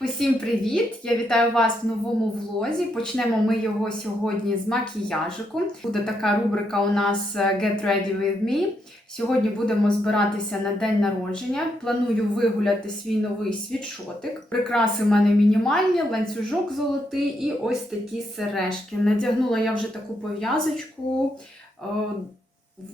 Усім привіт! Я вітаю вас в новому влозі. Почнемо ми його сьогодні з макіяжику. Буде така рубрика у нас е, Get Ready with Me. Сьогодні будемо збиратися на день народження. Планую вигуляти свій новий світшотик. Прикраси в мене мінімальні, ланцюжок золотий і ось такі сережки. Надягнула я вже таку пов'язочку. е,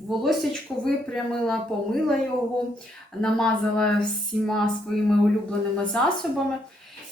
Волосечко випрямила, помила його, намазала всіма своїми улюбленими засобами.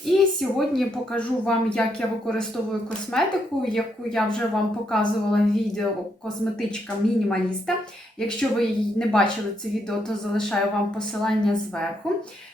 І сьогодні покажу вам, як я використовую косметику, яку я вже вам показувала в відео косметичка мінімаліста. Якщо ви не бачили це відео, то залишаю вам посилання зверху.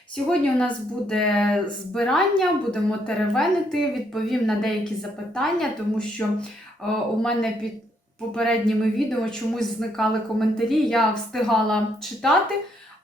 Сьогодні у нас буде збирання, будемо теревенити, відповім на деякі запитання, тому що е, у мене під попередніми відео чомусь зникали коментарі, я встигала читати.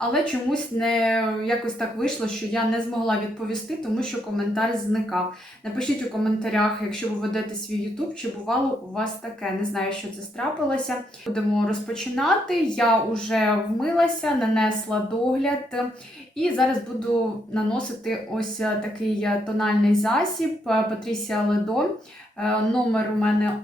Але чомусь не якось так вийшло, що я не змогла відповісти, тому що коментар зникав. Напишіть у коментарях, якщо ви ведете свій YouTube, чи бувало у вас таке. Не знаю, що це страпилося. Будемо розпочинати. Я вже вмилася, нанесла догляд, і зараз буду наносити ось такий тональний засіб Patricia Ледо. Номер у мене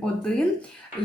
01.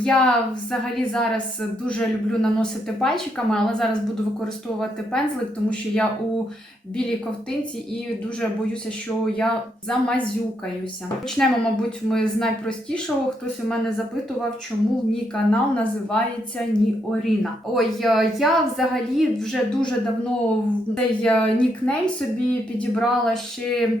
Я взагалі зараз дуже люблю наносити пальчиками, але зараз буду використовувати пензлик, тому що я у білій ковтинці і дуже боюся, що я замазюкаюся. Почнемо, мабуть, ми з найпростішого. Хтось у мене запитував, чому мій канал називається Ніоріна. Ой, е, я взагалі вже дуже давно цей е, нікнейм собі підібрала ще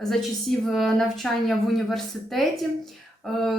за часів е, навчання в університеті.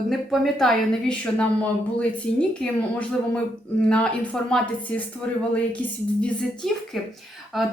Не пам'ятаю, навіщо нам були ці ніки. Можливо, ми на інформатиці створювали якісь візитівки.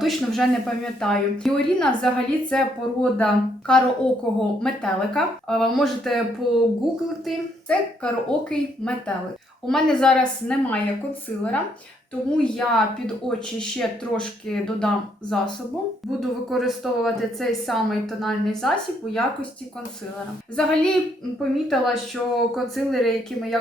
Точно вже не пам'ятаю. Іоріна взагалі це порода кароокого метелика. Можете погуглити. Це кароокий метелик. У мене зараз немає консилера, тому я під очі ще трошки додам засобу. Буду використовувати цей самий тональний засіб у якості консилера. Взагалі помітила, що консилери, якими я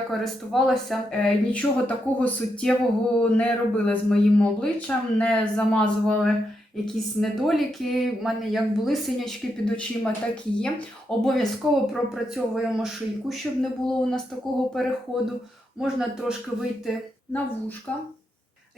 користувалася, е, нічого такого суттєвого не робили з моїм обличчям, не замазували. Якісь недоліки, у мене як були синячки під очима, так і є. Обов'язково пропрацьовуємо шийку, щоб не було у нас такого переходу. Можна трошки вийти на вушка.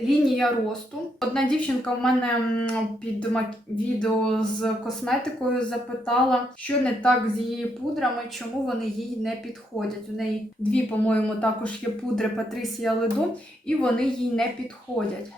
Лінія росту. Одна дівчинка в мене під відео з косметикою запитала, що не так з її пудрами, чому вони їй не підходять. У неї дві, по-моєму, також є пудри Патрісія Ледо, і вони їй не підходять.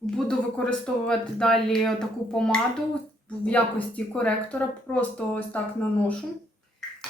Буду використовувати далі таку помаду в якості коректора, просто ось так наношу.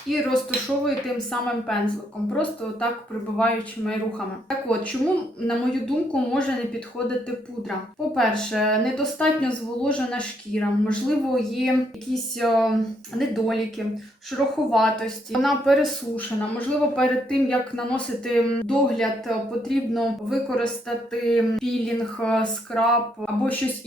І розташовую тим самим пензликом, просто так прибиваючими рухами. Так от, чому, на мою думку, може не підходити пудра? По-перше, недостатньо зволожена шкіра, можливо, є якісь о, недоліки, шероховатості, вона пересушена. Можливо, перед тим, як наносити догляд, потрібно використати пілінг, скраб або щось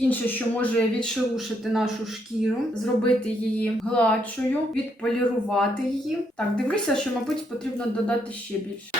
інше, що може відшелушити нашу шкіру, зробити її гладшою, відполірувати її. Так, дивлюся, що, мабуть, потрібно додати ще більше.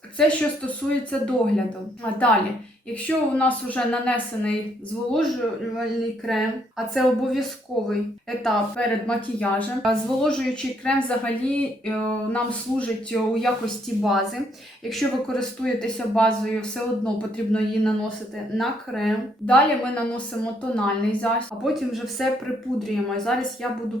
Це що стосується догляду. А далі, якщо у нас вже нанесений зволожувальний крем, а це обов'язковий етап перед макіяжем, зволожуючий крем взагалі е, нам служить у якості бази. Якщо ви користуєтеся базою, все одно потрібно її наносити на крем. Далі ми наносимо тональний засіб, а потім вже все припудрюємо. Зараз я буду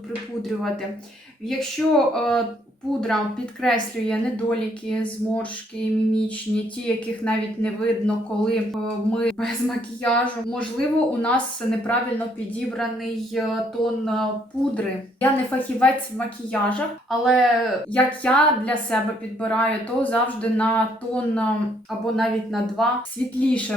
припудрювати. Якщо е, пудра підкреслює недоліки, зморшки, мімічні, ті, яких навіть не видно, коли е, ми без макіяжу. Можливо, у нас неправильно підібраний е, тон е, пудри. Я не фахівець в макіяжах, але як я для себе підбираю, то завжди на тон або навіть на два світліше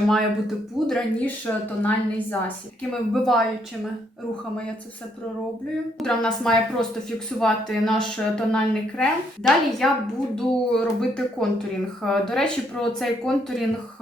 має бути пудра, ніж тональний засіб. Такими вбиваючими рухами я це все пророблюю. Пудра в нас має просто фіксувати наш тональний крем. Далі я буду робити контурінг. До речі, про цей контурінг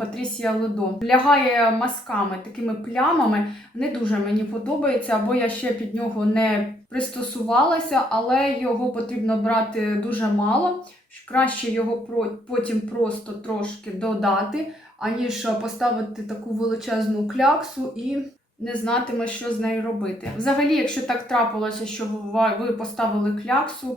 Патрісія Ледо. Лягає масками, такими плямами. Не дуже мені подобається, або я ще під нього не пристосувалася, але його потрібно брати дуже мало. Краще його потім просто трошки додати, аніж поставити таку величезну кляксу і не знатиме, що з нею робити. Взагалі, якщо так трапилося, що ви- ви поставили кляксу,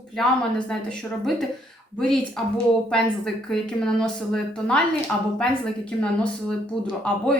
пляма, не знаєте, що робити, беріть або пензлик, яким наносили тональний, або пензлик, яким наносили пудру, або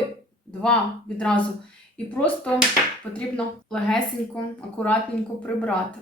два відразу. І просто потрібно легесенько, акуратненько прибрати.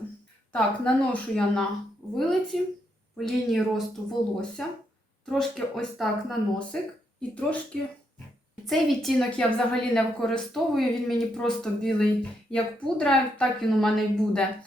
Так, наношу я на вилиці по лінії росту волосся, трошки ось так на носик і трошки. Цей відтінок я взагалі не використовую, він мені просто білий як пудра, так він у мене й буде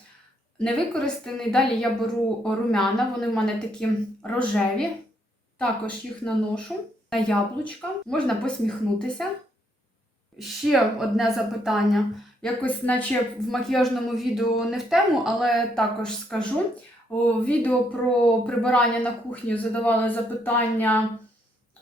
не використаний. Далі я беру румяна, вони в мене такі рожеві. Також їх наношу на яблучка. Можна посміхнутися. Ще одне запитання. Якось, наче в макіяжному відео не в тему, але також скажу. У відео про прибирання на кухні задавали запитання,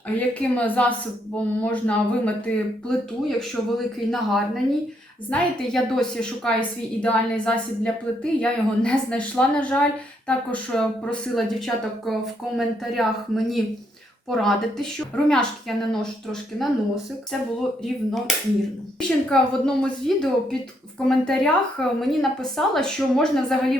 яким засобом можна вимити плиту, якщо великий нагар на ній. Знаєте, я досі шукаю свій ідеальний засіб для плити, я його не знайшла, на жаль. Також е, просила дівчаток е, в коментарях мені порадити, що румяшки я наношу трошки на носик. Це було рівномірно. Дівчинка в одному з відео під в коментарях е, мені написала, що можна взагалі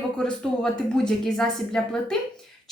використовувати будь-який засіб для плити.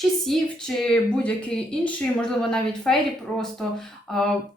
Чи сів, чи будь-який інший, можливо, навіть фейрі, просто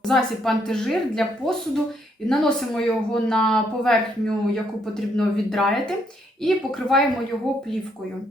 засіб антижир для посуду. Наносимо його на поверхню, яку потрібно віддраїти, і покриваємо його плівкою.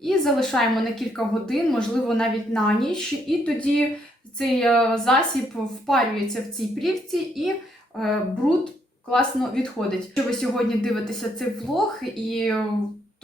І залишаємо на кілька годин, можливо, навіть на ніч. І тоді цей е, засіб впарюється в цій плівці і е, бруд класно відходить. Якщо ви сьогодні дивитеся цей влог і е,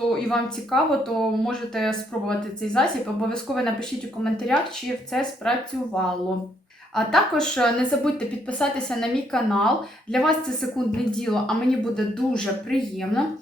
то і вам цікаво, то можете спробувати цей засіб. Обов'язково напишіть у коментарях, чи це спрацювало. А також е, не забудьте підписатися на мій канал. Для вас це секундне діло, а мені буде дуже приємно.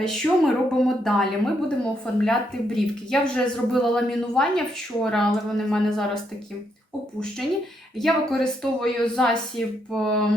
Е, Що ми робимо далі? Ми будемо оформляти брівки. Я вже зробила ламінування вчора, але вони в мене зараз такі опущені. Я використовую засіб е,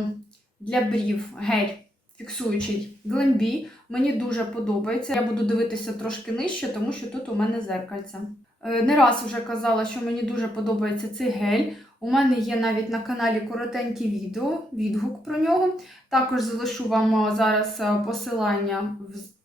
для брів гель фіксуючий Glambi. Мені дуже подобається. Я буду дивитися трошки нижче, тому що тут у мене зеркальце. Е, Не раз вже казала, що мені дуже подобається цей гель. У мене є навіть на каналі коротеньке відео, відгук про нього. Також залишу вам е, зараз е, посилання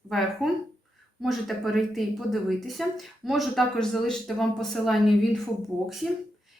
зверху. Можете перейти і подивитися. Можу також залишити вам посилання в інфобоксі,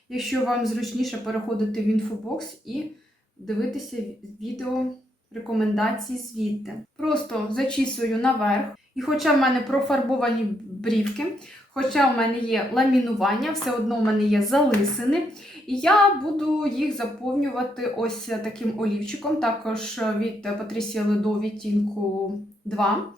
якщо вам зручніше переходити в інфобокс і дивитися відео рекомендації звідти. Просто зачісую наверх. І хоча в мене профарбовані брівки, хоча в мене є ламінування, все одно в мене є залисини. І я буду їх заповнювати ось таким олівчиком, також від Patricia Ledo відтінку 2.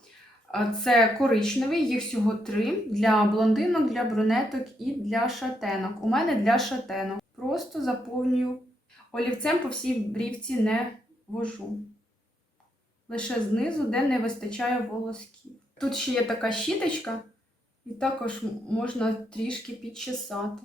Це коричневий, їх всього три для блондинок, для брюнеток і для шатенок. У мене для шатенок. Просто заповнюю олівцем по всій брівці не вожу. Лише знизу, де не вистачає волосків. Тут ще є така щіточка, і також можна трішки підчесати.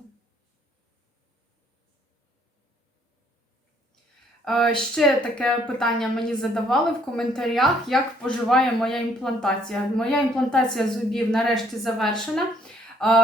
Ще таке питання мені задавали в коментарях, як поживає моя імплантація. Моя імплантація зубів нарешті завершена.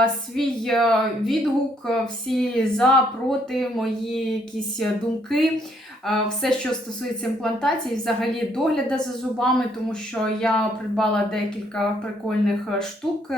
Свій е, відгук, е, всі за, проти, мої якісь думки, е, все, що стосується імплантації, взагалі догляду за зубами, тому що я придбала декілька прикольних штук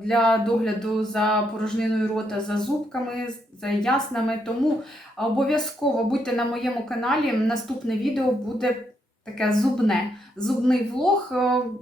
для догляду за порожниною рота, за зубками, за яснами. Тому обов'язково будьте на моєму каналі. Наступне відео буде таке зубне. Зубний влог.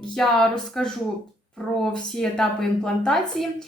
Я розкажу про всі етапи імплантації,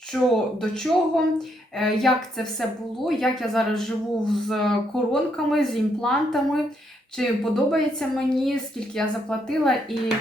що до чого, е, як це все було, як я зараз живу з коронками, з імплантами, чи подобається мені, скільки я заплатила і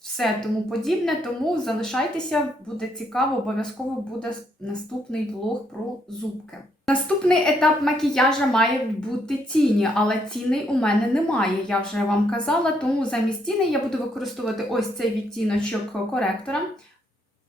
все тому подібне. Тому залишайтеся, буде цікаво, обов'язково буде наступний влог про зубки. Наступний етап макіяжа має бути тіні, але тіней у мене немає, я вже вам казала, тому замість тіней я буду використовувати ось цей відтіночок коректора.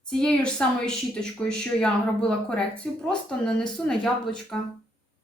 Цією ж самою щіточкою, що я робила корекцію, просто нанесу на яблучка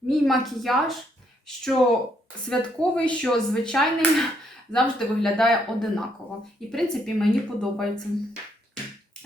мій макіяж, що святковий, що звичайний, завжди виглядає одинаково. І, в принципі, мені подобається.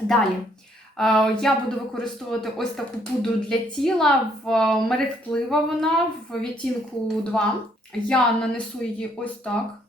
Далі. Е, Я буду використовувати ось таку пудру для тіла в мерехтлива вона в відтінку 2. Я нанесу її ось так.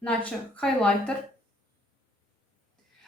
наче хайлайтер.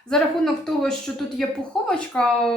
За рахунок того, що тут є пуховочка,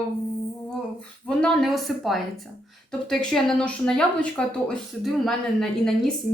вона не осипається. Тобто, якщо я наношу на яблучка, то ось сюди в мене і на ніс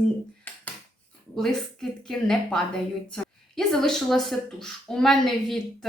блискітки не падають. І залишилася туш. У мене від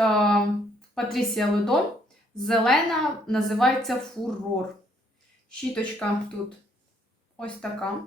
Патрісія Ледо зелена називається фурор. Щіточка тут ось така.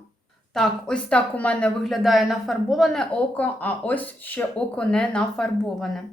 Так, ось так у мене виглядає нафарбоване око, а ось ще око не нафарбоване.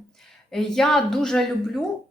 Я дуже люблю,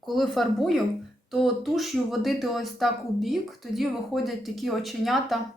коли фарбую, то туш'ю водити ось так у бік, тоді виходять такі оченята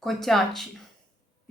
котячі.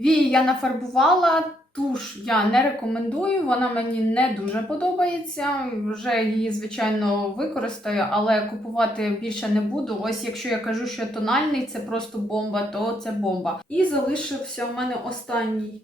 Вії я нафарбувала, туш я не рекомендую, вона мені не дуже подобається. Вже її, звичайно, використаю, але купувати більше не буду. Ось якщо я кажу, що тональний це просто бомба, то це бомба. І залишився у мене останній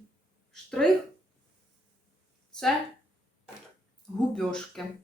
штрих це губьошки.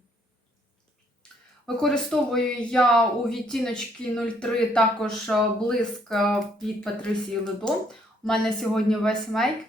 Використовую я у відтіночки 03 також е, блиск е, від Патрисії Ледо. У мене сьогодні весь мейк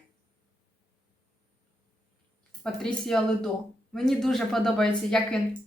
Патрісія Ледо. Мені дуже подобається, як він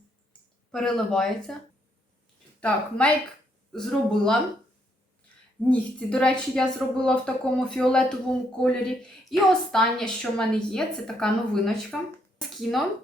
переливається. Так, мейк зробила. Нігті, до речі, я зробила в такому фіолетовому кольорі. І останнє, що в мене є, це така новиночка. З кіно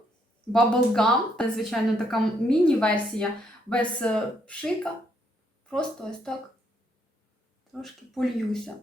Bubblegum. Звичайно, така міні-версія без е, пшика. Просто ось так трошки польюся.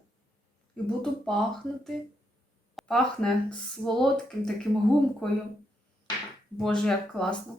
І буду пахнути. Пахне солодким таким гумкою. Боже, як класно.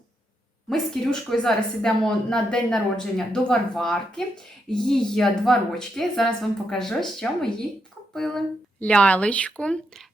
Ми з Кірюшкою зараз йдемо на день народження до Варварки. Їй є два рочки. Зараз вам покажу, що ми їй купили. Лялечку,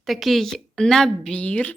такий набір.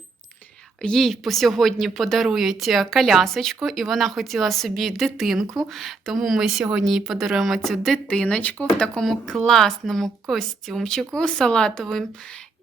Їй по сьогодні подарують е, колясочку, і вона хотіла собі дитинку. Тому ми сьогодні їй подаруємо цю дитиночку в такому класному костюмчику салатовим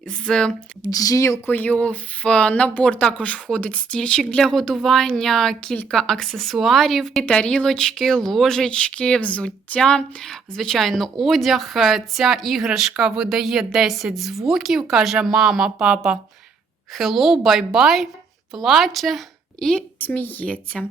з бджілкою. В набор також входить стільчик для годування, кілька аксесуарів, тарілочки, ложечки, взуття, звичайно, одяг. Ця іграшка видає 10 звуків, каже мама, папа. Hello, bye-bye, плаче і сміється.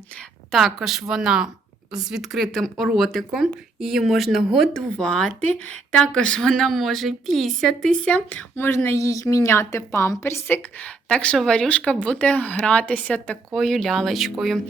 Також вона з відкритим ротиком, її можна годувати. Також вона може пісятися, можна їй міняти памперсик. Так що Варюшка буде гратися такою лялечкою.